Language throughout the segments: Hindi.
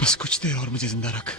बस कुछ देर और मुझे ज़िंदा रख।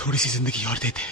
थोड़ी सी ज़िंदगी और दे दे।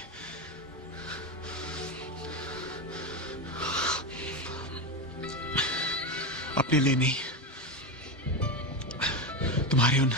अपने लिए नहीं, तुम्हारे उन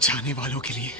चाहने वालों के लिए।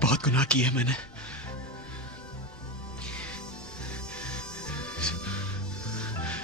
बहुत गुनाह हैं मैंने।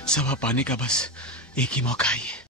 सवा पाने का बस एक ही मौका है